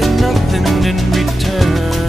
get nothing in return.